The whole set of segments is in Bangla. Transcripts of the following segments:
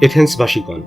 এথেন্সবাসীগণ,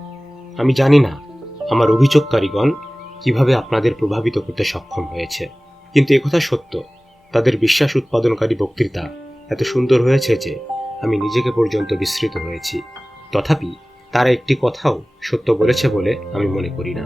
আমি জানি না আমার অভিযোগকারীগণ কীভাবে আপনাদের প্রভাবিত করতে সক্ষম হয়েছে। কিন্তু একথা সত্য, তাদের বিশ্বাস উৎপাদনকারী বক্তৃতা এত সুন্দর হয়েছে যে আমি নিজেকে পর্যন্ত বিস্মৃত হয়েছি। তথাপি তারা একটি কথাও সত্য বলেছে বলে আমি মনে করি না।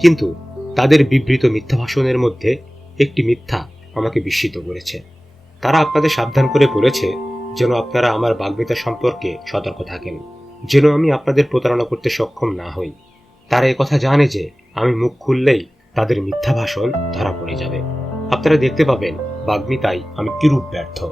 কিন্তু তাদের বিবৃত মিথ্যা ভাষণের মধ্যে একটি মিথ্যা আমাকে বিস্মিত করেছে। তারা আপনাদের সাবধান করে বলেছে যেন আপনারা আমার বাগ্মিতা সম্পর্কে সতর্ক থাকেন। যেন আমি আপনাদের প্রতারণা করতে সক্ষম না হই। তারা কথা জানে যে, আমি মুখ খুললেই তাদের মিথ্যা ভাষণ ধরা পড়ে যাবে। আপনারা দেখতে পাবেন বাগ্মিতাই আমি কিরূপ ব্যর্থ।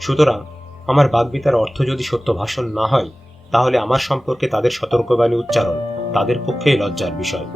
সুতরাং, আমার বাগ্মিতার অর্থ যদি সত্য ভাষণ না হয়, তাহলে আমার সম্পর্কে তাদের সতর্কবাণী উচ্চারণ তাদের পক্ষেই লজ্জার বিষয়।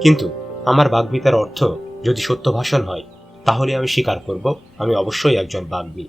কিন্তু, আমার বাগ্মিতার অর্থ যদি সত্য ভাষণ হয়, তাহলে আমি স্বীকার করব, আমি অবশ্যই একজন বাগ্মী।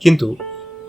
কিন্তু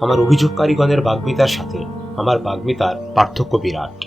আমার অভিযোগকারীগণের বাগ্মিতার সাথে আমার বাগ্মিতার পার্থক্য বিরাট।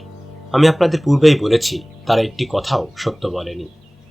আমি আপনাদের পূর্বেই বলেছি, তারা একটি কথাও সত্য বলেনি।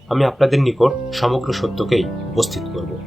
আমি আপনাদের নিকট সমগ্র সত্যকেই উপস্থিত করব।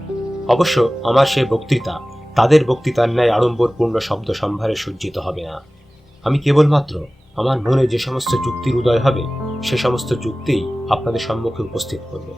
অবশ্য আমার সে বক্তৃতা, তাদের বক্তৃতার ন্যায় আড়ম্বরপূর্ণ শব্দ সম্ভারে সজ্জিত হবে না। আমি কেবলমাত্র আমার মনে যে সমস্ত যুক্তির উদয় হবে, সে সমস্ত যুক্তিই আপনাদের সম্মুখে উপস্থিত করব।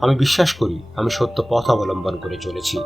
আমি বিশ্বাস করি, আমি সত্য পথ অবলম্বন করে চলেছি।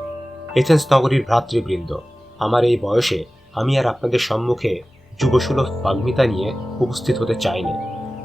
এথেন্স নগরীর ভ্রাতৃবৃন্দ আমার এই বয়সে আমি আর আপনাদের সম্মুখে যুবসুলভ বাগ্মিতা নিয়ে উপস্থিত হতে চাইনি।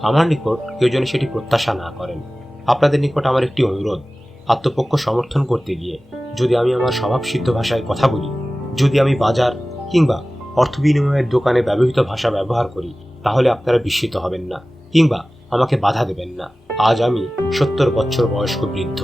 আমার নিকট কেউ যেন সেটি প্রত্যাশা না করেন। আপনাদের নিকট আমার একটি অনুরোধ, আত্মপক্ষ সমর্থন করতে গিয়ে যদি আমি আমার স্বভাবসিদ্ধ ভাষায় কথা বলি, যদি আমি বাজার কিংবা অর্থ বিনিময়ের দোকানে ব্যবহৃত ভাষা ব্যবহার করি, তাহলে আপনারা বিস্মিত হবেন না, কিংবা আমাকে বাধা দেবেন না। আজ আমি সত্তর বছর বয়স্ক বৃদ্ধ।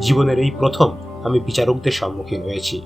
জীবনের এই প্রথম আমি বিচারকদের সম্মুখীন হয়েছি।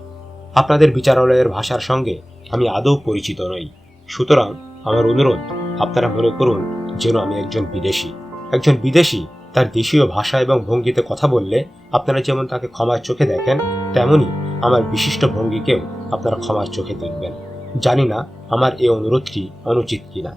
আপনাদের বিচারালয়ের ভাষার সঙ্গে আমি আদৌ পরিচিত নই। সুতরাং আমার অনুরোধ, আপনারা মনে করুন যেন আমি একজন বিদেশি। একজন বিদেশি তার দেশীয় ভাষা এবং ভঙ্গিতে কথা বললে আপনারা যেমন তাকে ক্ষমার চোখে দেখেন, তেমনি আমার বিশিষ্ট ভঙ্গিকেও আপনারা ক্ষমার চোখে দেখবেন। জানি না আমার এই অনুরোধটি অনুচিত কিনা।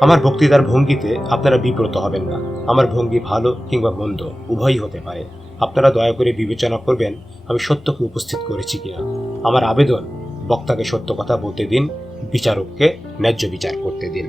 আমার বক্তৃতার ভঙ্গিতে আপনারা বিব্রত হবেন না। আমার ভঙ্গি ভালো কিংবা মন্দ, উভয়ই হতে পারে। আপনারা দয়া করে বিবেচনা করবেন আমি সত্যকে উপস্থিত করেছি কিনা। আমার আবেদন, বক্তাকে সত্য কথা বলতে দিন, বিচারককে ন্যায্য বিচার করতে দিন।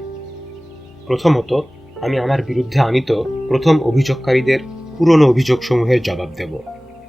প্রথমত, আমি আমার বিরুদ্ধে আনিত প্রথম অভিযোগকারীদের পুরনো অভিযোগসমূহের জবাব দেব।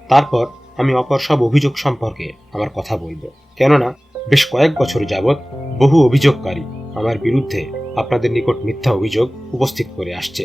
তারপর আমি অপর সব অভিযোগ সম্পর্কে আমার কথা বলব। কেননা, বেশ কয়েক বছর যাবৎ বহু অভিযোগকারী আমার বিরুদ্ধে আপনাদের নিকট মিথ্যা অভিযোগ উপস্থিত করে আসছে।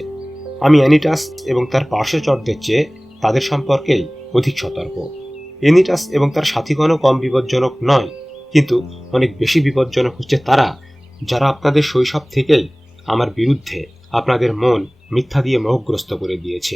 আমি অ্যানিটাস এবং তার পার্শ্বচরদের চেয়ে তাদের সম্পর্কেই অধিক সতর্ক। এনিটাস এবং তার সাথীগণও কম বিপজ্জনক নয়, কিন্তু অনেক বেশি বিপজ্জনক হচ্ছে তারা, যারা আপনাদের শৈশব থেকেই আমার বিরুদ্ধে আপনাদের মন মিথ্যা দিয়ে মোহগ্রস্ত করে দিয়েছে।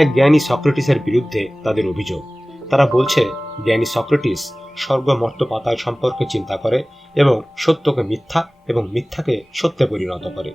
এক জ্ঞানী সক্রেটিসের বিরুদ্ধে তাদের অভিযোগ। তারা বলছে, জ্ঞানী সক্রেটিস স্বর্গ মর্ত পাতাল সম্পর্কে চিন্তা করে এবং সত্যকে মিথ্যা এবং মিথ্যাকে সত্যে পরিণত করে।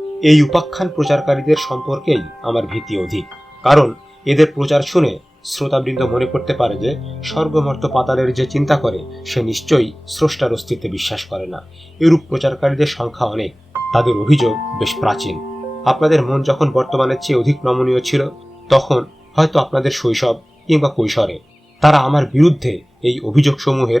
এই উপাখ্যান প্রচারকারীদের সম্পর্কেই আমার ভীতি অধিক, কারণ এদের প্রচার শুনে শ্রোতাবৃন্দ মনে করতে পারে যে, স্বর্গমর্ত পাতালের যে চিন্তা করে, সে নিশ্চয়ই স্রষ্টার অস্তিত্বে বিশ্বাস করে না। এরূপ প্রচারকারীদের সংখ্যা অনেক, তাদের অভিযোগ বেশ প্রাচীন। আপনাদের মন যখন বর্তমানের চেয়ে অধিক নমনীয় ছিল, তখন হয়তো আপনাদের শৈশব কিংবা কৈশোরে তারা আমার বিরুদ্ধে এই অভিযোগসমূহের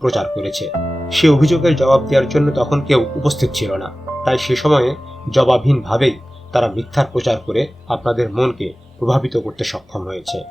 প্রচার করেছে। সে অভিযোগের জবাব দেওয়ার জন্য তখন কেউ উপস্থিত ছিল না। তাই সে সময়ে জবাবহীনভাবেই তারা মিথ্যার প্রচার করে আপনাদের মনকে প্রভাবিত করতে সক্ষম হয়েছে।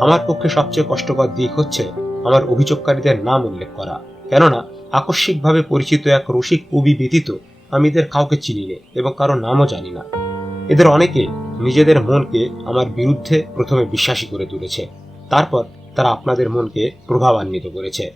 আমার পক্ষে সবচেয়ে কষ্টকর দিক হচ্ছে আমার অভিযোগকারীদের নাম উল্লেখ করা। কেননা, আকস্মিকভাবে পরিচিত এক রসিক কবি ব্যতীত আমি এদের কাউকে চিনি নে এবং কারও নামও জানি না। এদের অনেকে নিজেদের মনকে আমার বিরুদ্ধে প্রথমে বিশ্বাসী করে তুলেছে। তারপর তারা আপনাদের মনকে প্রভাবান্বিত করেছে।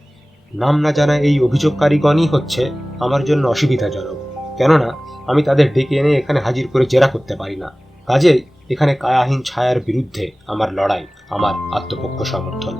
নাম না জানা এই অভিযোগকারীগণই হচ্ছে আমার জন্য অসুবিধাজনক। কেননা, আমি তাদের ডেকে এনে এখানে হাজির করে জেরা করতে পারি না। কাজেই এখানে কায়াহীন ছায়ার বিরুদ্ধে আমার লড়াই, আমার আত্মপক্ষ সমর্থন।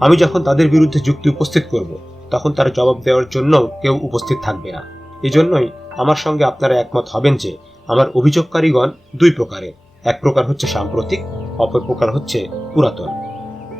আমি যখন তাদের বিরুদ্ধে যুক্তি উপস্থিত করব, তখন তার জবাব দেওয়ার জন্য কেউ উপস্থিত থাকবে না। এজন্যই আমার সঙ্গে আপনারা একমত হবেন যে, আমার অভিযোগকারীগণ দুই প্রকারের। এক প্রকার হচ্ছে সাম্প্রতিক, অপর প্রকার হচ্ছে পুরাতন।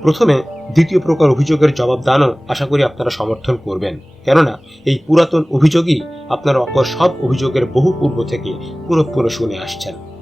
প্রথমে দ্বিতীয় প্রকার অভিযোগের জবাব দানও আশা করি আপনারা সমর্থন করবেন। কেননা, এই পুরাতন অভিযোগই আপনারা অপর সব অভিযোগের বহু পূর্ব থেকে পুরো পুরো শুনে আসছেন।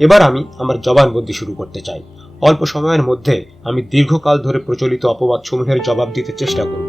এবার আমি আমার জবানবন্দি শুরু করতে চাই। অল্প সময়ের মধ্যে আমি দীর্ঘকাল ধরে প্রচলিত অপবাদসমূহের জবাব দিতে চেষ্টা করব।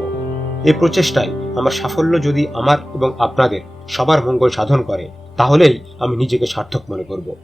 এই প্রচেষ্টায় আমার সাফল্য যদি আমার এবং আপনাদের সবার মঙ্গল সাধন করে, তাহলেই আমি নিজেকে সার্থক মনে করব।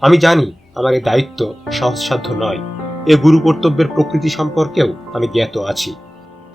আমি জানি আমার এই দায়িত্ব সহজসাধ্য নয়। এ গুরু কর্তব্যের প্রকৃতি সম্পর্কেও আমি জ্ঞাত আছি।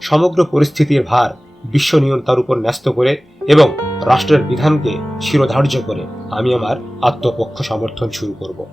সমগ্র পরিস্থিতির ভার বিশ্ব নিয়ন্তার উপর ন্যস্ত করে এবং রাষ্ট্রের বিধানকে শিরোধার্য করে আমি আমার আত্মপক্ষ সমর্থন শুরু করব।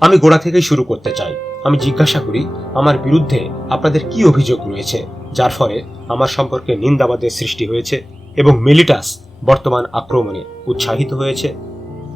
আমি গোড়া থেকেই শুরু করতে চাই। আমি জিজ্ঞাসা করি, আমার বিরুদ্ধে আপনাদের কি অভিযোগ রয়েছে, যার ফলে আমার সম্পর্কে নিন্দাবাদের সৃষ্টি হয়েছে এবং মেলিটাস বর্তমান আক্রমণে উৎসাহিত হয়েছে?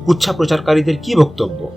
উচ্ছা প্রচারকারীদের কি বক্তব্য?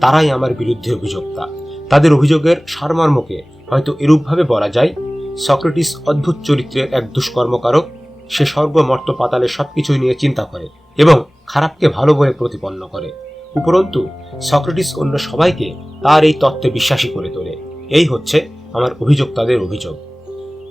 তারাই আমার বিরুদ্ধে অভিযোক্তা। তাদের অভিযোগের সারমর্মকে হয়তো এরূপভাবে বলা যায়, সক্রেটিস অদ্ভুত চরিত্রের এক দুষ্কর্মকারক সে সর্বমর্ত পাতালে সবকিছুই নিয়ে চিন্তা করে এবং খারাপকে ভালো বলে প্রতিপন্ন করে। উপরন্তু, সক্রেটিস অন্য সবাইকে তার এই তত্ত্বে বিশ্বাসী করে তোলে। এই হচ্ছে আমার অভিযোগ তাদের অভিযোগ।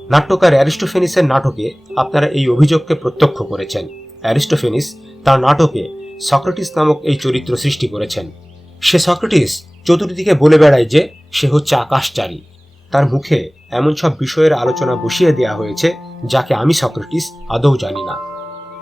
নাট্যকার অ্যারিস্টোফেনিসের নাটকে আপনারা এই অভিযোগকে প্রত্যক্ষ করেছেন। অ্যারিস্টোফেনিস তার নাটকে সক্রেটিস নামক এই চরিত্র সৃষ্টি করেছেন। সে সক্রেটিস চতুর্দিকে বলে বেড়ায় যে সে হচ্ছে আকাশচারী। তার মুখে এমন সব বিষয়ের আলোচনা বসিয়ে দেয়া হয়েছে, যাকে আমি, সক্রেটিস, আদৌ জানি না।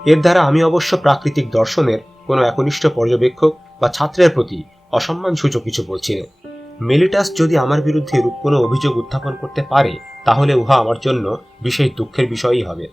এর দ্বারা আমি অবশ্য প্রাকৃতিক দর্শনের কোনো একনিষ্ঠ পর্যবেক্ষক বা ছাত্রের প্রতি অসম্মান সূচক কিছু বলছি না। মেলিটাস যদি আমার বিরুদ্ধে রূপ কোনো অভিযোগ উত্থাপন করতে পারে, তাহলে উহা আমার জন্য বিশেষ দুঃখের বিষয়ই হবে।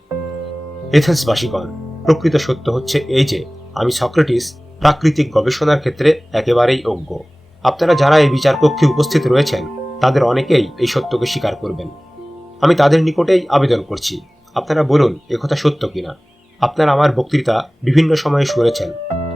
এথেন্সবাসীগণ, প্রকৃত সত্য হচ্ছে এই যে, আমি, সক্রেটিস, প্রাকৃতিক গবেষণার ক্ষেত্রে একেবারেই অজ্ঞ। আপনারা যারা এই বিচার কক্ষে উপস্থিত রয়েছেন তাদের অনেকেই এই সত্যকে স্বীকার করবেন। আমি তাদের নিকটেই আবেদন করছি। আপনারা বলুন একথা সত্য কিনা? আপনারা আমার বক্তৃতা বিভিন্ন সময়ে শুনেছেন।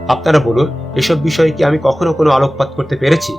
আপনারা বলুন, এসব বিষয়ে কি আমি কখনো কোনো আলোকপাত করতে পেরেছি?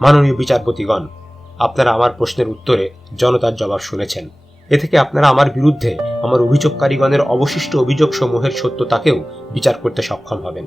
মাননীয় বিচারপতিগণ, আপনারা আমার প্রশ্নের উত্তরে জনতার জবাব শুনেছেন। এ থেকে আপনারা আমার বিরুদ্ধে আমার অভিযোগকারীগণের অবশিষ্ট অভিযোগ সমূহের সত্যতাকেও বিচার করতে সক্ষম হবেন।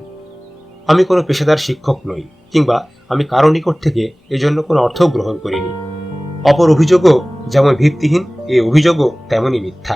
আমি কোনো পেশাদার শিক্ষক নই, কিংবা আমি কারও নিকট থেকে এজন্য কোনো অর্থও গ্রহণ করিনি। অপর অভিযোগও যেমন ভিত্তিহীন, এ অভিযোগও তেমনই মিথ্যা।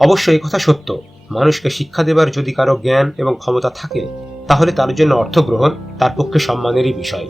অবশ্য এই কথা সত্য, মানুষকে শিক্ষা দেবার যদি কারও জ্ঞান এবং ক্ষমতা থাকে, তাহলে তার জন্য অর্থ গ্রহণ তার পক্ষে সম্মানেরই বিষয়।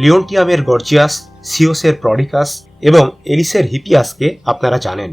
লিওনটিয়ামের গর্জিয়াস, সিওসের প্রডিকাস এবং এলিসের হিপিয়াসকে আপনারা জানেন।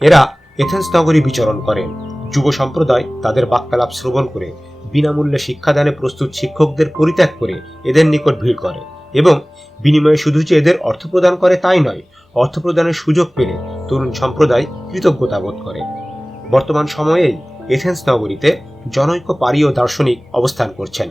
এরা এথেন্স নগরী বিচরণ করেন। যুব সম্প্রদায় তাদের বাক্যালাপ শ্রবণ করে বিনামূল্যে শিক্ষাদানে প্রস্তুত শিক্ষকদের পরিত্যাগ করে এদের নিকট ভিড় করে এবং বিনিময়ে শুধু যে এদের অর্থ প্রদান করে তাই নয়, অর্থ প্রদানের সুযোগ পেলে তরুণ সম্প্রদায় কৃতজ্ঞতা বোধ করে। বর্তমান সময়েই এথেন্স নগরীতে জনৈক পারীয় দার্শনিক অবস্থান করছেন।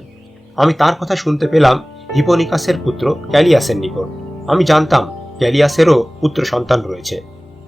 আমি তার কথা শুনতে পেলাম হিপোনিকাসের পুত্র ক্যালিয়াসের নিকট। আমি জানতাম ক্যালিয়াসেরও পুত্র সন্তান রয়েছে।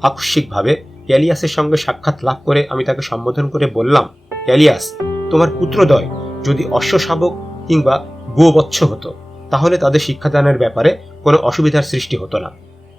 আকস্মিকভাবে ক্যালিয়াসের সঙ্গে সাক্ষাৎ লাভ করে আমি তাকে সম্বোধন করে বললাম, ক্যালিয়াস তোমার পুত্রদয় যদি অশ্ব শাবক কিংবা গোবৎস হতো, তাহলে তাদের শিক্ষাদানের ব্যাপারে কোনো অসুবিধার সৃষ্টি হতো না।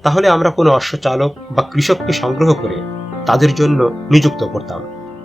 তাহলে আমরা কোনো অশ্ব চালক বা কৃষককে সংগ্রহ করে তাদের জন্য নিযুক্ত করতাম।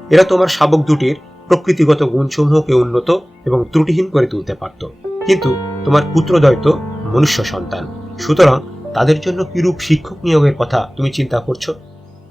এরা তোমার শাবক দুটির প্রকৃতিগত গুণসমূহকে উন্নত এবং ত্রুটিহীন করে তুলতে পারত। কিন্তু তোমার পুত্রদয় তো মনুষ্য সন্তান। সুতরাং তাদের জন্য কিরূপ শিক্ষক নিয়োগের কথা তুমি চিন্তা করছ?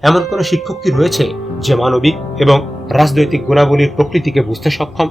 এমন কোন শিক্ষক কি রয়েছে যে মানবিক এবং রাজনৈতিক গুণাবলীর প্রকৃতিকে বুঝতে সক্ষম?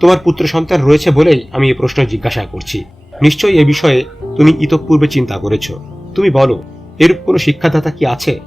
তোমার পুত্র সন্তান রয়েছে বলেই আমি এই প্রশ্ন জিজ্ঞাসা করছি। নিশ্চয়ই এ বিষয়ে তুমি ইতপূর্বে চিন্তা করেছ। তুমি বলো, এরূপ কোনো শিক্ষাদাতা কি আছে?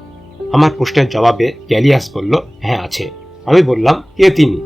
আমার প্রশ্নের জবাবে ক্যালিয়াস বলল হ্যাঁ আছে। আমি বললাম, কে তিনি?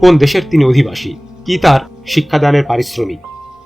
কোন দেশের তিনি অধিবাসী? কি তার শিক্ষাদানের পারিশ্রমিক?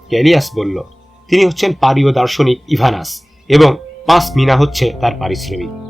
ক্যালিয়াস বলল, তিনি হচ্ছেন পারীয় দার্শনিক ইভানাস এবং পাঁচ মিনা হচ্ছে তার পারিশ্রমিক।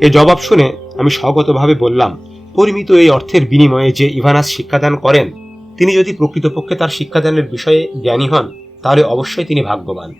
এ জবাব শুনে আমি স্বগতভাবে বললাম, পরিমিত এই অর্থের বিনিময়ে যে ইভানাস শিক্ষাদান করেন, তিনি যদি প্রকৃতপক্ষে তার শিক্ষাদানের বিষয়ে জ্ঞানী হন, তাহলে অবশ্যই তিনি ভাগ্যবান।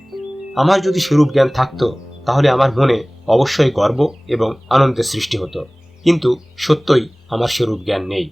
আমার যদি সেরূপ জ্ঞান থাকতো, তাহলে আমার মনে অবশ্যই গর্ব এবং আনন্দের সৃষ্টি হতো। কিন্তু সত্যই আমার সেরূপ জ্ঞান নেই।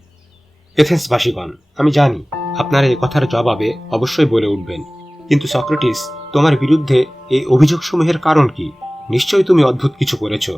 এথেন্সবাসীগণ, আমি জানি আপনারা এই কথার জবাবে অবশ্যই বলে উঠবেন। কিন্তু সক্রেটিস, তোমার বিরুদ্ধে এই অভিযোগসমূহের কারণ কি? নিশ্চয়ই তুমি অদ্ভুত কিছু করেছ।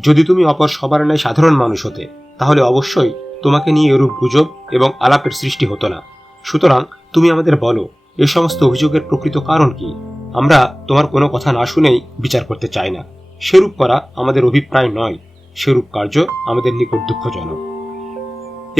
যদি তুমি অপর সবার ন্যায় সাধারণ মানুষ হতে, তাহলে অবশ্যই তোমাকে নিয়ে এরূপ গুজব এবং আলাপের সৃষ্টি হতো না। সুতরাং তুমি আমাদের বলো এই সমস্ত অভিযোগের প্রকৃত কারণ কি? আমরা তোমার কোনো কথা না শুনেই বিচার করতে চাই না। সেরূপ করা আমাদের অভিপ্রায় নয়। সেরূপ কার্য আমাদের নিকট দুঃখজনক।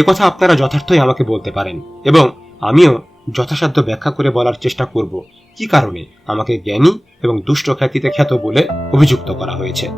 কথা আপনারা যথার্থই আমাকে বলতে পারেন এবং আমিও যথাসাধ্য ব্যাখ্যা করে বলার চেষ্টা করব। কি কারণে আমাকে জ্ঞানী এবং দুষ্ট খ্যাতিতে খ্যাত বলে অভিযুক্ত করা হয়েছে?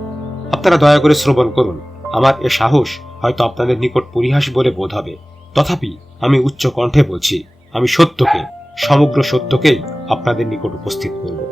আপনারা দয়া করে শ্রবণ করুন। আমার এ সাহস হয়তো আপনাদের নিকট পরিহাস বলে বোধ হবে। তথাপি আমি উচ্চ কণ্ঠে বলছি, আমি সত্যকে, সমগ্র সত্যকেই আপনাদের নিকট উপস্থিত করব।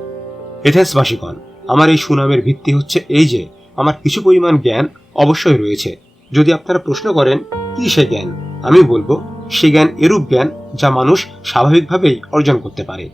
এথেন্সবাসীগণ আমার এই সুনামের ভিত্তি হচ্ছে এই যে, আমার কিছু পরিমাণ জ্ঞান অবশ্যই রয়েছে। যদি আপনারা প্রশ্ন করেন, কি সে জ্ঞান? আমি বলব, সে জ্ঞান এরূপ জ্ঞান যা মানুষ স্বাভাবিকভাবেই অর্জন করতে পারে।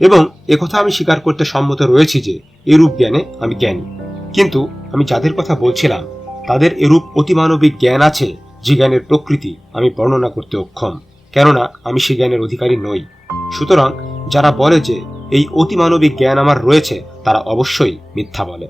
এবং একথা আমি স্বীকার করতে সম্মত রয়েছি যে, এরূপ জ্ঞানে আমি জ্ঞানী। কিন্তু আমি যাদের কথা বলছিলাম, তাদের এরূপ অতিমানবিক জ্ঞান আছে, যে জ্ঞানের প্রকৃতি আমি বর্ণনা করতে অক্ষম, কেননা আমি সে জ্ঞানের অধিকারী নই। সুতরাং যারা বলে যে এই অতিমানবিক জ্ঞান আমার রয়েছে, তারা অবশ্যই মিথ্যা বলে।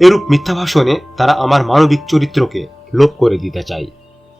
এরূপ মিথ্যা ভাষণে তারা আমার মানবিক চরিত্রকে লোপ করে দিতে চায়।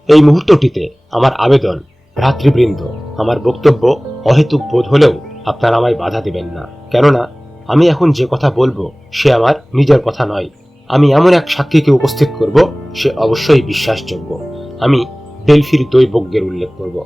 এই মুহূর্তটিতে আমার আবেদন, ভ্রাতৃবৃন্দ, আমার বক্তব্য অহেতুক বোধ হলেও আপনারা আমায় বাধা দেবেন না, কেননা আমি এখন যে কথা বলব, সে আমার নিজের কথা নয়। আমি এমন এক সাক্ষীকে উপস্থিত করব, সে অবশ্যই বিশ্বাসযোগ্য। আমি ডেলফির দৈবজ্ঞের উল্লেখ করব।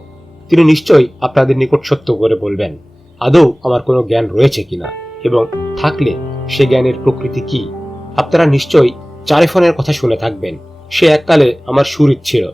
তিনি নিশ্চয়ই আপনাদের নিকট সত্য করে বলবেন, আদৌ আমার কোনো জ্ঞান রয়েছে কিনা? এবং থাকলে সে জ্ঞানের প্রকৃতি কি? আপনারা নিশ্চয়ই চারেফনের কথা শুনে থাকবেন। সে এককালে আমার সুরিত ছিল।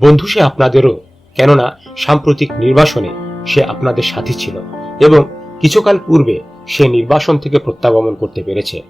বন্ধু সে আপনাদেরও, কেননা সাম্প্রতিক নির্বাসনে সে আপনাদের সাথী ছিল। এবং কিছুকাল পূর্বে সে নির্বাসন থেকে প্রত্যাগমন করতে পেরেছে।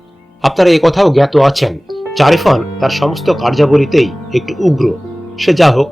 আপনারা কথাও জ্ঞাত আছেন। চারিফন তার সমস্ত কার্যাবলীতেই একটু উগ্র। সে যা হোক,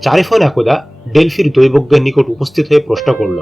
চারিফন একদা ডেলফির দৈবজ্ঞের নিকট উপস্থিত হয়ে প্রশ্ন করল,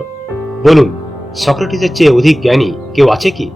বলুন, সক্রেটিসের চেয়ে অধিক জ্ঞানী কেউ আছে কি?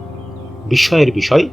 বিস্ময়ের বিষয়?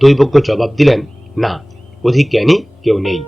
দৈবজ্ঞ জবাব দিলেন, না, অধিক জ্ঞানী কেউ নেই।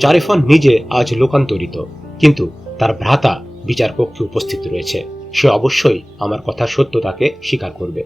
চারিফন নিজে আজ লোকান্তরিত, কিন্তু তার ভ্রাতা বিচার কক্ষে উপস্থিত রয়েছে। সে অবশ্যই আমার কথার সত্যতাকে স্বীকার করবে।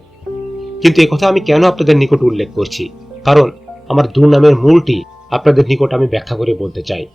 কিন্তু কথা আমি কেন আপনাদের নিকট উল্লেখ করছি? কারণ আমার দুর্নামের মূলটি আপনাদের নিকট আমি ব্যাখ্যা করে বলতে চাই।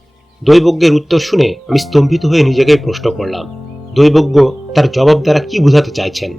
দৈবজ্ঞের উত্তর শুনে আমি স্তম্ভিত হয়ে নিজেকে প্রশ্ন করলাম, দৈবজ্ঞ তার জবাব দ্বারা কি বুঝাতে চাইছেন?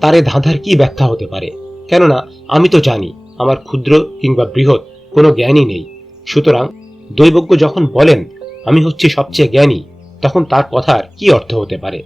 তার এ ধাঁধার কি ব্যাখ্যা হতে পারে? কেননা আমি তো জানি, আমার ক্ষুদ্র কিংবা বৃহৎ কোনো জ্ঞানই নেই। সুতরাং দৈবজ্ঞ যখন বলেন, আমি হচ্ছি সবচেয়ে জ্ঞানী, তখন তার কথার কি অর্থ হতে পারে?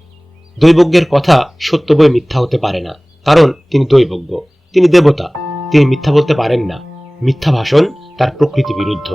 দৈবজ্ঞের কথা সত্য বই মিথ্যা হতে পারে না, কারণ তিনি দৈবজ্ঞ, তিনি দেবতা, তিনি মিথ্যা বলতে পারেন না। মিথ্যা ভাষণ তার প্রকৃতি বিরুদ্ধ।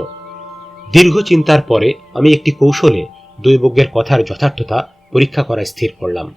দীর্ঘ চিন্তার পরে আমি একটি কৌশলে দৈবজ্ঞের কথার যথার্থতা পরীক্ষা করা স্থির করলাম।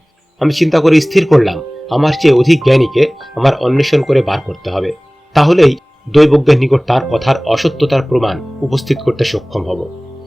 আমি চিন্তা করে স্থির করলাম, আমার চেয়ে অধিক জ্ঞানীকে আমার অন্বেষণ করে বার করতে হবে। তাহলেই দৈবজ্ঞের নিকট তার কথার অসত্যতার প্রমাণ উপস্থিত করতে সক্ষম হব।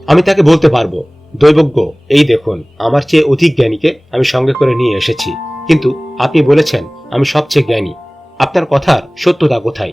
আমি তাকে বলতে পারব দৈবজ্ঞ, এই দেখুন, আমার চেয়ে অধিক জ্ঞানীকে আমি সঙ্গে করে নিয়ে এসেছি। কিন্তু আপনি বলেছেন, আমি সবচেয়ে জ্ঞানী। আপনার কথার সত্যতা কোথায়?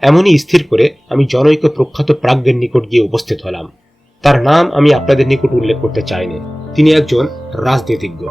এমনই স্থির করে আমি জনৈক প্রখ্যাত প্রাজ্ঞের নিকট গিয়ে উপস্থিত হলাম। তার নাম আমি আপনাদের নিকট উল্লেখ করতে চাইনি। তিনি একজন রাজনীতিজ্ঞ।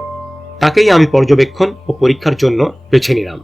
তাকেই আমি পর্যবেক্ষণ ও পরীক্ষার জন্য বেছে নিলাম।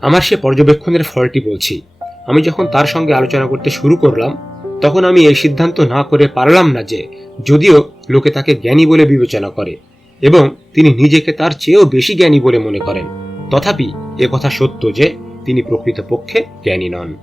আমার সে পর্যবেক্ষণের ফলটি বলছি। আমি যখন তার সঙ্গে আলোচনা করতে শুরু করলাম তখন আমি এই সিদ্ধান্ত না করে পারলাম না যে, যদিও লোকে তাকে জ্ঞানী বলে বিবেচনা করে এবং তিনি নিজেকে তার চেয়েও বেশি জ্ঞানী বলে মনে করেন। তথাপি কথা সত্য যে, তিনি প্রকৃতপক্ষে জ্ঞানী নন।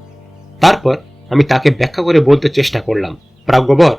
তারপর আমি তাকে ব্যাখ্যা করে বলতে চেষ্টা করলাম, প্রাজ্ঞবর,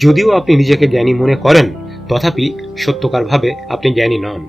যদিও আপনি নিজেকে জ্ঞানী মনে করেন, তথাপি সত্যকারভাবে আপনি জ্ঞানী নন।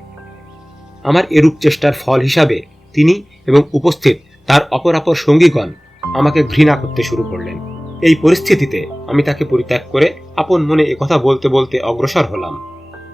আমার এরূপ চেষ্টার ফল হিসাবে তিনি এবং উপস্থিত তার অপরাপর সঙ্গীগণ আমাকে ঘৃণা করতে শুরু করলেন। এই পরিস্থিতিতে আমি তাকে পরিত্যাগ করে আপন মনে একথা বলতে বলতে অগ্রসর হলাম।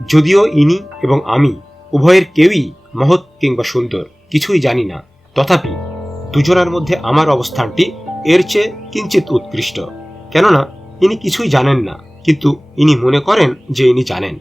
যদিও ইনি এবং আমি উভয়ের কেউই মহৎ কিংবা সুন্দর, কিছুই জানি না। তথাপি দুজনের মধ্যে আমার অবস্থানটি এর চেয়ে কিঞ্চিত উৎকৃষ্ট। কেননা, ইনি কিছুই জানেন না, কিন্তু ইনি মনে করেন যে ইনি জানেন।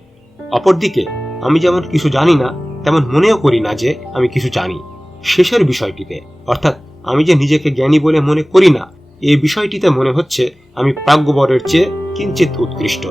অপরদিকে, আমি যেমন কিছু জানি না, তেমন মনেও করি না যে আমি কিছু জানি। শেষের বিষয়টিতে, অর্থাৎ আমি যে নিজেকে জ্ঞানী বলে মনে করি না এই বিষয়টিতে মনে হচ্ছে আমি প্রাজ্ঞবরের চেয়ে কিঞ্চিত উৎকৃষ্ট।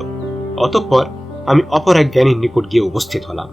অতঃপর আমি অপর এক জ্ঞানীর নিকট গিয়ে উপস্থিত হলাম।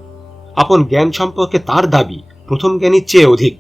আপন জ্ঞান সম্পর্কে তার দাবি প্রথম জ্ঞানীর চেয়ে অধিক,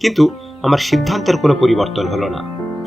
কিন্তু আমার সিদ্ধান্তের কোনো পরিবর্তন হলো না।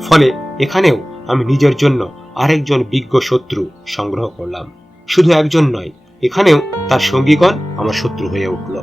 ফলে এখানেও আমি নিজের জন্য আরেকজন বিজ্ঞ শত্রু সংগ্রহ করলাম। শুধু একজন নয়, এখানেও তার সঙ্গীগণ আমার শত্রু হয়ে উঠল।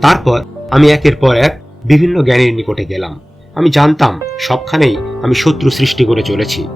তারপর আমি একের পর এক বিভিন্ন জ্ঞানীর নিকটে গেলাম। আমি জানতাম সবখানেই আমি শত্রু সৃষ্টি করে চলেছি।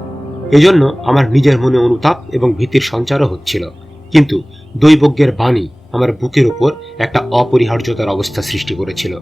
এজন্য আমার নিজের মনে অনুতাপ এবং ভীতির সঞ্চারও হচ্ছিল। কিন্তু দৈবজ্ঞের বাণী আমার বুকের উপর একটা অপরিহার্যতার অবস্থা সৃষ্টি করেছিল।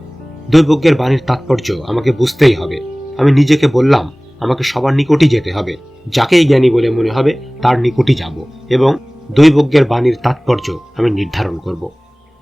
দৈবজ্ঞের বাণীর তাৎপর্য আমাকে বুঝতেই হবে। আমি নিজেকে বললাম, আমাকে সবার নিকটই যেতে হবে। যাকেই জ্ঞানী বলে মনে হবে, তার নিকটই যাব। এবং দৈবজ্ঞের বাণীর তাৎপর্য আমি নির্ধারণ করব।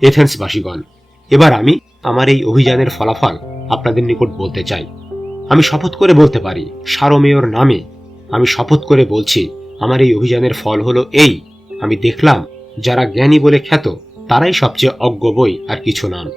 এথেন্সবাসীগণ, এবার আমি আমার এই অভিযানের ফলাফল আপনাদের নিকট বলতে চাই। আমি শপথ করে বলতে পারি সারমেয়র নামে। আমি শপথ করে বলছি, আমার এই অভিযানের ফল হলো এই। আমি দেখলাম, যারা জ্ঞানী বলে খ্যাত, তারাই সবচেয়ে অজ্ঞ বই আর কিছু নন।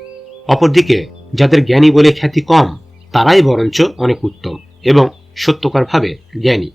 অপরদিকে, যাদের জ্ঞানী বলে খ্যাতি কম, তারাই বরঞ্চ অনেক উত্তম এবং সত্যকারভাবে জ্ঞানী।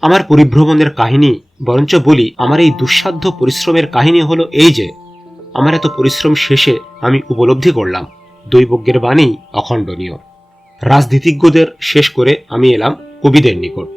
আমার পরিভ্রমণের কাহিনী, বরঞ্চ বলি, আমার এই দুঃসাধ্য পরিশ্রমের কাহিনী হলো এই যে, আমার এত পরিশ্রম শেষে আমি উপলব্ধি করলাম, দৈবজ্ঞের বাণী অখণ্ডনীয়। রাজনীতিজ্ঞদের শেষ করে আমি এলাম কবিদের নিকট।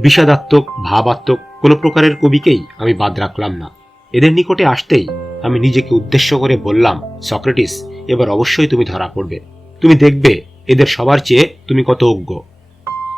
বিষাদাত্মক, ভাবাত্মক কোনো প্রকারের কবিকেই আমি বাদ রাখলাম না। এদের নিকটে আসতেই আমি নিজেকে উদ্দেশ্য করে বললাম, সক্রেটিস, এবার অবশ্যই তুমি ধরা পড়বে। তুমি দেখবে এদের সবার চেয়ে তুমি কত অজ্ঞ।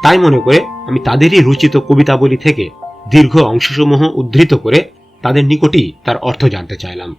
তাই মনে করে আমি তাদেরই রচিত কবিতাবলী থেকে দীর্ঘ অংশসমূহ উদ্ধৃত করে তাদের নিকটই তার অর্থ জানতে চাইলাম।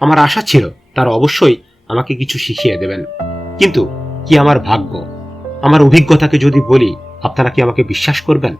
আমার আশা ছিল তারা অবশ্যই আমাকে কিছু শিখিয়ে দেবেন। কিন্তু কি আমার ভাগ্য? আমার অভিজ্ঞতাকে যদি বলি, আপনারা কি আমাকে বিশ্বাস করবেন?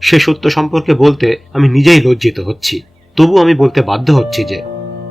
সে সত্য সম্পর্কে বলতে আমি নিজেই লজ্জিত হচ্ছি। তবু আমি বলতে বাধ্য হচ্ছি যে,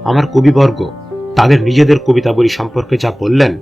আমার কবিবর্গ, তাদের নিজেদের কবিতাবলী সম্পর্কে যা বললেন,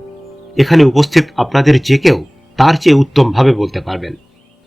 এখানে উপস্থিত আপনাদের যে কেউ, তার চেয়ে উত্তমভাবে বলতে পারবেন।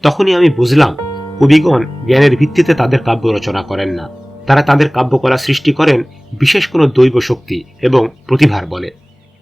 তখনই আমি বুঝলাম, কবিগণ জ্ঞানের ভিত্তিতে তাদের কাব্য রচনা করেন না। তারা তাদের কাব্যকলা সৃষ্টি করেন বিশেষ কোনো দৈব শক্তি এবং প্রতিভার বলে।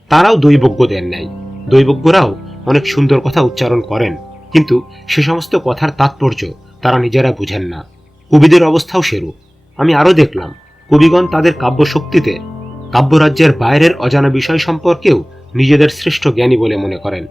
তারাও দৈবজ্ঞদের নেয় দৈবজ্ঞরাও অনেক সুন্দর কথা উচ্চারণ করেন, কিন্তু সে সমস্ত কথার তাৎপর্য তারা নিজেরা বুঝেন না। কবিদের অবস্থাও সেরূপ। আমি আরও দেখলাম, কবিগণ তাদের কাব্য শক্তিতে কাব্যরাজ্যের বাইরের অজানা বিষয় সম্পর্কেও নিজেদের শ্রেষ্ঠ জ্ঞানী বলে মনে করেন।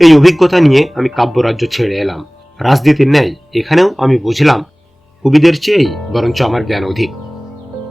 এই অভিজ্ঞতা নিয়ে আমি কাব্যরাজ্য ছেড়ে এলাম। রাজনীতির ন্যায়, এখানেও আমি বুঝলাম, কবিদের চেয়েই বরঞ্চ আমার জ্ঞান অধিক।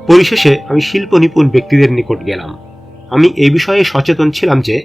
পরিশেষে আমি শিল্প নিপুণ ব্যক্তিদের নিকট গেলাম। আমি এই বিষয়ে সচেতন ছিলাম যে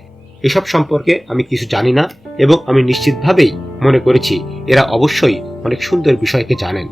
এসব সম্পর্কে আমি কিছু জানি না এবং আমি নিশ্চিতভাবেই মনে করেছি এরা অবশ্যই অনেক সুন্দর বিষয়কে জানেন।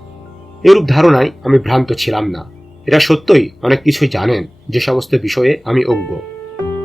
এরূপ ধারণায় আমি ভ্রান্ত ছিলাম না। এরা সত্যই অনেক কিছুই জানেন, যে সমস্ত বিষয়ে আমি অজ্ঞ।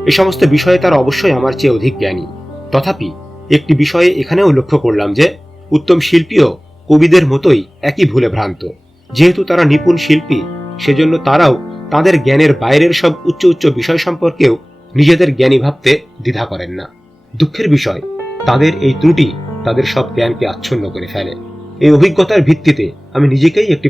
এ সমস্ত বিষয়ে তারা অবশ্যই আমার চেয়ে অধিক জ্ঞানী। তথাপি একটি বিষয়ে এখানেও লক্ষ্য করলাম যে, উত্তম শিল্পীও কবিদের মতোই একই ভুলে ভ্রান্ত। যেহেতু তারা নিপুণ শিল্পী, সেজন্য তারাও তাদের জ্ঞানের বাইরের সব উচ্চ উচ্চ বিষয় সম্পর্কেও নিজেদের জ্ঞানী ভাবতে দ্বিধা করেন না। দুঃখের বিষয়, তাদের এই ত্রুটি তাদের সব জ্ঞানকে আচ্ছন্ন করে ফেলে। এই অভিজ্ঞতার ভিত্তিতে আমি নিজেকেই একটি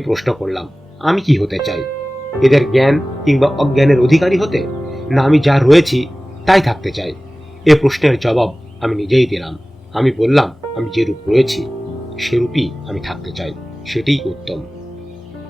প্রশ্ন করলাম, আমি কি হতে চাই? এদের জ্ঞান কিংবা অজ্ঞানের অধিকারী হতে? না আমি যা রয়েছি, তাই থাকতে চাই? এ প্রশ্নের জবাব আমি নিজেই দিলাম। আমি বললাম, আমি যে রূপ রয়েছি, সেরূপই আমি থাকতে চাই, সেটিই উত্তম।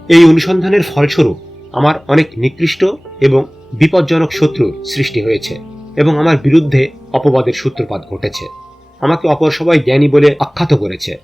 এই অনুসন্ধানের ফলস্বরূপ আমার অনেক নিকৃষ্ট এবং বিপজ্জনক শত্রুর সৃষ্টি হয়েছে এবং আমার বিরুদ্ধে অপবাদের সূত্রপাত ঘটেছে। আমাকে অপর সবাই জ্ঞানী বলে আখ্যাত করেছে।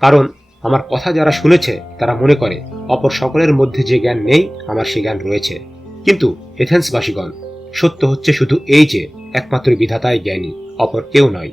কারণ আমার কথা যারা শুনেছে, তারা মনে করে, অপর সকলের মধ্যে যে জ্ঞান নেই, আমার সে জ্ঞান রয়েছে। কিন্তু এথেন্সবাসীগণ, সত্য হচ্ছে শুধু এই যে, একমাত্র বিধাতাই জ্ঞানী, অপর কেউ নয়।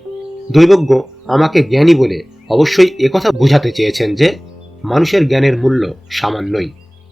দৈবজ্ঞ আমাকে জ্ঞানী বলে অবশ্যই একথা বোঝাতে চেয়েছেন যে, মানুষের জ্ঞানের মূল্য সামান্যই।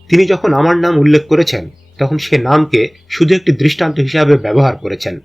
তিনি যখন আমার নাম উল্লেখ করেছেন, তখন সে নামকে শুধু একটি দৃষ্টান্ত হিসাবে ব্যবহার করেছেন।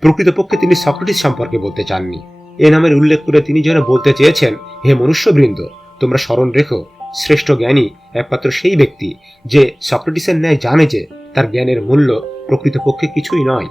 প্রকৃতপক্ষে তিনি সক্রেটিস সম্পর্কে বলতে চাননি। এ নামের উল্লেখ করে তিনি যেন বলতে চেয়েছেন, হে মনুষ্যবৃন্দ, তোমরা স্মরণ রেখো, শ্রেষ্ঠ জ্ঞানী একমাত্র সেই ব্যক্তি যে সক্রেটিসের ন্যায় জানে যে তার জ্ঞানের মূল্য প্রকৃতপক্ষে কিছুই নয়।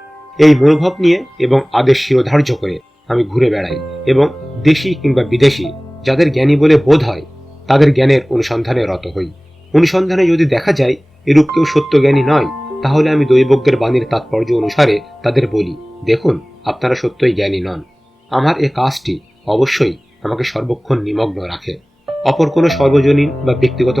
এই মনোভাব নিয়ে এবং আদেশ শিরোধার্য করে আমি ঘুরে বেড়াই এবং দেশি কিংবা বিদেশি, যাদের জ্ঞানী বলে বোধ হয়, তাদের জ্ঞানের অনুসন্ধানে রত হই। অনুসন্ধানে যদি দেখা যায় এরূপ কেউ সত্য জ্ঞানী নয়, তাহলে আমি দৈবজ্ঞের বাণীর তাৎপর্য অনুসারে তাদের বলি, দেখুন, আপনারা সত্যই জ্ঞানী নন। আমার এ কাজটি অবশ্যই আমাকে সর্বক্ষণ নিমগ্ন রাখে। অপর কোনো সর্বজনীন বা ব্যক্তিগত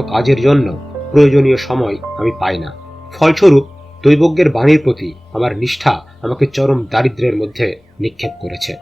কাজের জন্য প্রয়োজনীয় সময় আমি পাই না। ফলস্বরূপ, দৈবজ্ঞের বাণীর প্রতি আমার নিষ্ঠা আমাকে চরম দারিদ্র্যের মধ্যে নিক্ষেপ করেছে।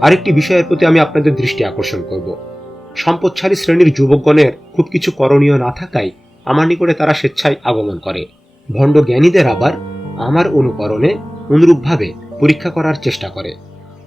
আরেকটি বিষয়ের প্রতি আমি আপনাদের দৃষ্টি আকর্ষণ করব। সম্পদশালী শ্রেণির যুবকগণের খুব কিছু করণীয় না থাকায় আমার নিকটে তারা স্বেচ্ছায় আগমন করে। ভণ্ড জ্ঞানীদের আবার আমার অনুকরণে অনুরূপভাবে পরীক্ষা করার চেষ্টা করে।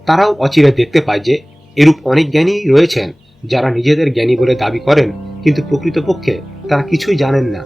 তারাও অচিরে দেখতে পায় যে এরূপ অনেক জ্ঞানী রয়েছেন যারা নিজেদের জ্ঞানী বলে দাবি করেন, কিন্তু প্রকৃতপক্ষে তারা কিছুই জানেন না।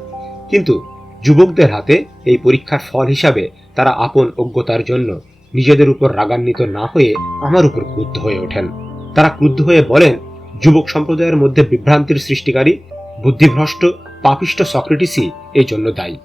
কিন্তু যুবকদের হাতে এই পরীক্ষার ফল হিসাবে তারা আপন অজ্ঞতার জন্য নিজেদের উপর রাগান্বিত না হয়ে আমার উপর ক্রুদ্ধ হয়ে ওঠেন। তারা ক্রুদ্ধ হয়ে বলেন যুবক সম্প্রদায়ের মধ্যে বিভ্রান্তির সৃষ্টিকারী, বুদ্ধিভ্রষ্ট পাপিষ্ট সক্রেটিসই এই জন্য দায়ী।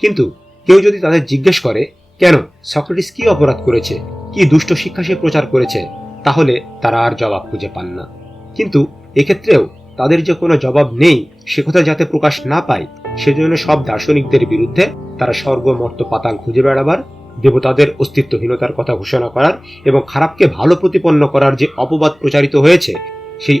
কিন্তু কেউ যদি তাদের জিজ্ঞেস করে, কেন? সক্রেটিস কি অপরাধ করেছে? কি দুষ্ট শিক্ষা সে প্রচার করেছে? তাহলে তারা আর জবাব খুঁজে পান না। কিন্তু এক্ষেত্রেও তাদের যে কোনো জবাব নেই, সে কথা যাতে প্রকাশ না পায়, সেজন্য সব দার্শনিকদের বিরুদ্ধে তারা স্বর্গমর্ত পাতাল খুঁজে বেড়াবার, দেবতাদের অস্তিত্বহীনতার কথা ঘোষণা করার এবং খারাপকে ভালো প্রতিপন্ন করার যে অপবাদ প্রচারিত হয়েছে সেই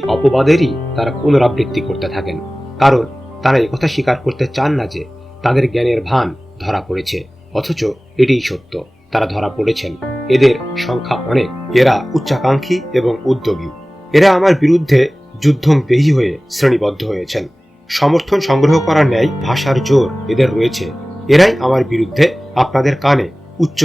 অপবাদেরই তারা পুনরাবৃত্তি করতে থাকেন। কারণ তারা একথা স্বীকার করতে চান না যে তাদের জ্ঞানের ভান ধরা পড়েছে। অথচ এটিই সত্য, তারা ধরা পড়েছেন। এদের সংখ্যা অনেক। এরা উচ্চাকাঙ্ক্ষী এবং উদ্যোগী। এরা আমার বিরুদ্ধে যুদ্ধং দেহী হয়ে শ্রেণীবদ্ধ হয়েছেন। সমর্থন সংগ্রহ করার ন্যায় ভাষার জোর এদের রয়েছে। এরাই আমার বিরুদ্ধে আপনাদের কানে উচ্চ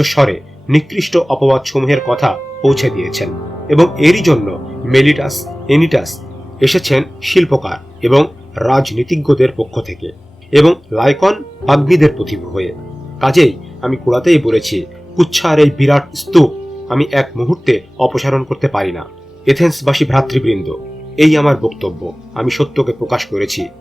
স্বরে নিকৃষ্ট অপবাদ সমূহের কথা পৌঁছে দিয়েছেন। এবং এরই জন্য মেলিটাস এনিটাস এসেছেন শিল্পকার এবং রাজনীতিজ্ঞদের পক্ষ থেকে এবং লাইকন আগ্নিদের প্রতিভ হয়ে। কাজেই আমি কুড়াতেই বলেছি, কুচ্ছার এই বিরাট স্তূপ আমি এক মুহূর্তে অপসারণ করতে পারি না। এথেন্সবাসী ভ্রাতৃবৃন্দ, এই আমার বক্তব্য। আমি সত্যকে প্রকাশ করেছি,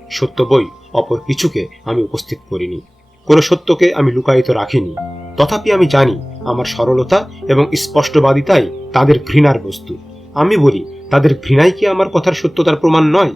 সত্য বই অপর কিছুকে আমি উপস্থিত করিনি। কোন সত্যকে আমি লুকায়িত রাখিনি। তথাপি আমি জানি, আমার সরলতা এবং স্পষ্টবাদিতাই তাদের ঘৃণার বস্তু। আমি বলি তাদের ঘৃণাই কি আমার কথার সত্যতার প্রমাণ নয়?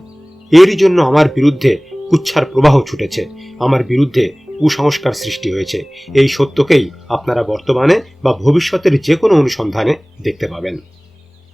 এরই জন্য আমার বিরুদ্ধে কুচ্ছার প্রবাহ ছুটেছে। আমার বিরুদ্ধে কুসংস্কার সৃষ্টি হয়েছে। এই সত্যকেই আপনারা বর্তমানে বা ভবিষ্যতের যে কোনো অনুসন্ধানে দেখতে পাবেন।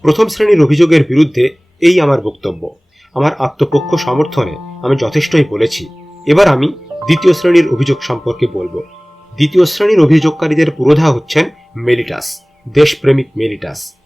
প্রথম শ্রেণির অভিযোগের বিরুদ্ধে এই আমার বক্তব্য। আমার আত্মপক্ষ সমর্থনে আমি যথেষ্টই বলেছি। এবার আমি দ্বিতীয় শ্রেণির অভিযোগ সম্পর্কে বলব। দ্বিতীয় শ্রেণির অভিযোগকারীদের পুরোধা হচ্ছেন মেলিটাস, দেশপ্রেমিক মেলিটাস।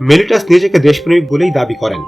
মেলিটাস নিজেকে দেশপ্রেমিক বলেই দাবি করেন।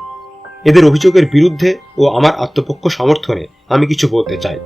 এদের অভিযোগের বিরুদ্ধে ও আমার আত্মপক্ষ সমর্থনে আমি কিছু বলতে চাই।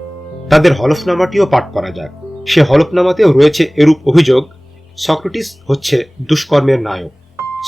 তাদের হলফনামাটিও পাঠ করা যাক। সে হলফনামাতেও রয়েছে এরূপ অভিযোগ, সক্রেটিস হচ্ছে দুষ্কর্মের নায়ক।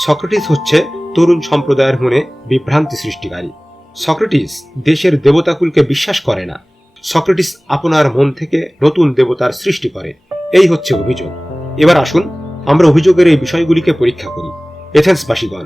সক্রেটিস হচ্ছে তরুণ সম্প্রদায়ের মনে বিভ্রান্তি সৃষ্টিকারী। সক্রেটিস দেশের দেবতাকুলকে বিশ্বাস করে না। সক্রেটিস আপনার মন থেকে নতুন দেবতার সৃষ্টি করে। এই হচ্ছে অভিযোগ। এবার আসুন, আমরা অভিযোগের এই বিষয়গুলিকে পরীক্ষা করি। এথেন্সবাসীগণ,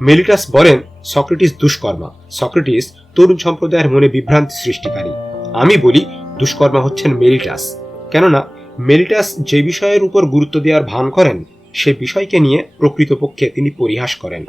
মেলিটাস বলেন, সক্রেটিস দুষ্কর্মা। সক্রেটিস তরুণ সম্প্রদায়ের মনে বিভ্রান্তি সৃষ্টিকারী। আমি বলি, দুষ্কর্মা হচ্ছেন মেলিটাস। কেননা, মেলিটাস যে বিষয়ের উপর গুরুত্ব দেওয়ার ভান করেন, সে বিষয়কে নিয়ে প্রকৃতপক্ষে তিনি পরিহাস করেন।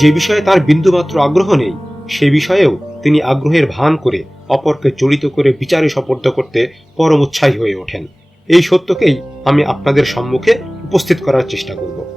যে বিষয়ে তার বিন্দুমাত্র আগ্রহ নেই, সে বিষয়েও তিনি আগ্রহের ভান করে অপরকে জড়িত করে বিচারে সপর্দ করতে পরম উৎসাহী হয়ে ওঠেন। এই সত্যকেই আমি আপনাদের সম্মুখে উপস্থিত করার চেষ্টা করব।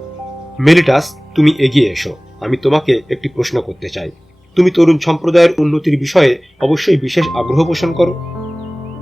মেলিটাস তুমি এগিয়ে এসো। আমি তোমাকে একটি প্রশ্ন করতে চাই। তুমি তরুণ সম্প্রদায়ের উন্নতির বিষয়ে অবশ্যই বিশেষ আগ্রহ পোষণ করো।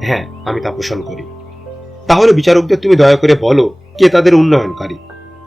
হ্যাঁ আমি তা পোষণ করি। তাহলে বিচারকদের তুমি দয়া করে বলো, কে তাদের উন্নয়নকারী?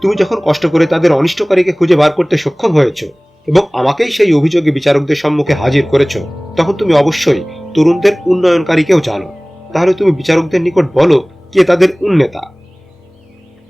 তুমি যখন কষ্ট করে তাদের অনিষ্টকারীকে খুঁজে বার করতে সক্ষম হয়েছ এবং আমাকেই সেই অভিযোগে বিচারকদের সম্মুখে হাজির করেছ, তখন তুমি অবশ্যই তরুণদের উন্নয়নকারীকেও জানো। তাহলে তুমি বিচারকদের নিকট বলো, কে তাদের উন্নেতা?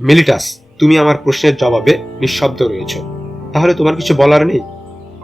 মেলিটাস তুমি আমার প্রশ্নের জবাবে নিঃশব্দ রয়েছ। তাহলে তোমার কিছু বলার নেই?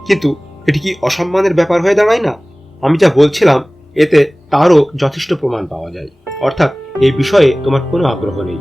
কিন্তু এটি কি অসম্মানের ব্যাপার হয়ে দাঁড়ায় না? আমি যা বলছিলাম, এতে তারও যথেষ্ট প্রমাণ পাওয়া যায়। অর্থাৎ এই বিষয়ে তোমার কোনো আগ্রহ নেই।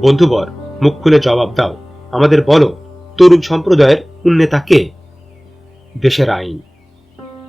বন্ধুবর মুখ খুলে জবাব দাও। আমাদের বলো, তরুণ সম্প্রদায়ের উন্নেতা কে? দেশের আইন।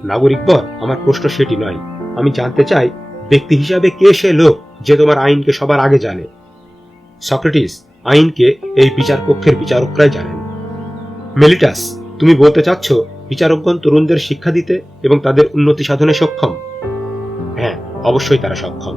নাগরিকবর আমার প্রশ্ন সেটি নয়। আমি জানতে চাই, ব্যক্তি হিসাবে কে সে লোক যে তোমার আইনকে সবার আগে জানে? সক্রেটিস আইনকে এই বিচার কক্ষের বিচারকরাই জানেন। মেলিটাস, তুমি বলতে চাচ্ছ বিচারকগণ তরুণদের শিক্ষা দিতে এবং তাদের উন্নতি সাধনে সক্ষম? হ্যাঁ অবশ্যই তারা সক্ষম।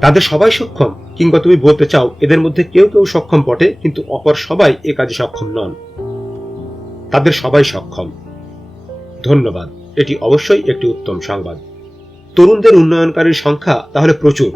তাদের সবাই সক্ষম, কিংবা তুমি বলতে চাও এদের মধ্যে কেউ কেউ সক্ষম বটে, কিন্তু অপর সবাই এ কাজে সক্ষম নন। তাদের সবাই সক্ষম। ধন্যবাদ, এটি অবশ্যই একটি উত্তম সংবাদ। তরুণদের উন্নয়নকারীর সংখ্যা তাহলে প্রচুর,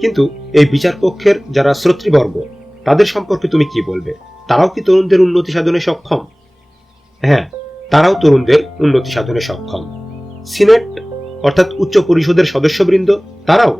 কিন্তু এই বিচার কক্ষের যারা শ্রোতৃবর্গ তাদের সম্পর্কে তুমি কি বলবে? তারাও কি তরুণদের উন্নতি সাধনে সক্ষম? হ্যাঁ তারাও তরুণদের উন্নতি সাধনে সক্ষম। সিনেট, অর্থাৎ উচ্চ পরিষদের সদস্যবৃন্দ, তারাও?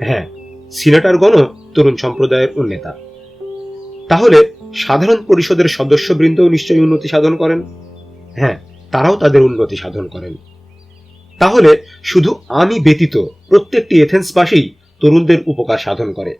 হ্যাঁ সিনেটারগণও তরুণ সম্প্রদায়ের উন্নেতা তাহলে সাধারণ পরিষদের সদস্যবৃন্দও নিশ্চয়ই উন্নতি সাধন করেন? হ্যাঁ তারাও তাদের উন্নতি সাধন করেন। তাহলে শুধু আমি ব্যতীত প্রত্যেকটি এথেন্সবাসী তরুণদের উপকার সাধন করে।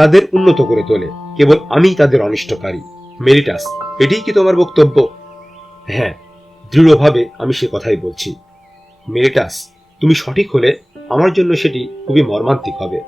তাদের উন্নত করে তোলে। কেবল আমিই তাদের অনিষ্টকারী। মেরিটাস, এটিই কি তোমার বক্তব্য? হ্যাঁ দৃঢ়ভাবে আমি সে কথাই বলছি। মেরিটাস, তুমি সঠিক হলে আমার জন্য সেটি খুবই মর্মান্তিক হবে।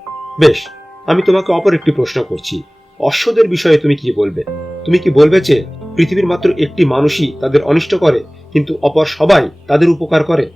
বেশ, আমি তোমাকে অপর একটি প্রশ্ন করছি। অশ্বদের বিষয়ে তুমি কি বলবে? তুমি কি বলবে যে পৃথিবীর মাত্র একটি মানুষই তাদের অনিষ্ট করে, কিন্তু অপর সবাই তাদের উপকার করে?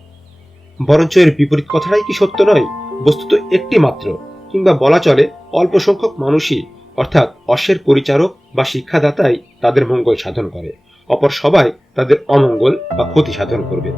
বরঞ্চ এর বিপরীত কথাটাই কি সত্য নয়? বস্তুত একটি মাত্র। কিংবা বলা চলে অল্প সংখ্যক মানুষই অর্থাৎ অশ্বের পরিচারক বা শিক্ষাদাতাই তাদের মঙ্গল সাধন করে। অপর সবাই তাদের অমঙ্গল বা ক্ষতি সাধন করবে।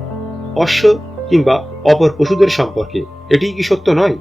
অশ্ব কিংবা অপর পশুদের সম্পর্কে এটিই কি সত্য নয়?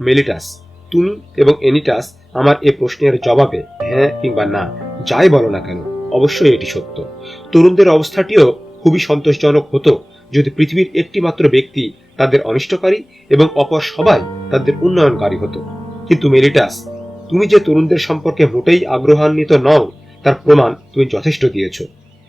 মেলিটাস, তুমি এবং এনিটাস আমার এ প্রশ্নের জবাবে হ্যাঁ কিংবা না, যাই বলো না কেন, অবশ্যই এটি সত্য। তরুণদের অবস্থাটিও খুবই সন্তোষজনক হতো যদি পৃথিবীর একটি মাত্র ব্যক্তি তাদের অনিষ্টকারী এবং অপর সবাই তাদের উন্নয়নকারী হতো। কিন্তু মেরিটাস, তুমি যে তরুণদের সম্পর্কে মোটেই আগ্রহান্বিত নও, তার প্রমাণ তুমি যথেষ্ট দিয়েছ।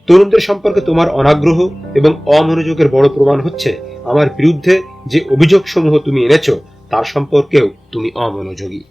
তরুণদের সম্পর্কে তোমার অনাগ্রহ এবং অমনোযোগের বড় প্রমাণ হচ্ছে আমার বিরুদ্ধে যে অভিযোগ সমূহ তুমি এনেছ, তার সম্পর্কেও তুমি অমনোযোগী।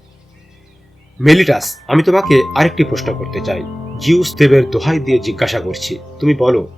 মেলিটাস আমি তোমাকে আরেকটি প্রশ্ন করতে চাই। জিউস দেবের দোহাই দিয়ে জিজ্ঞাসা করছি। তুমি বলো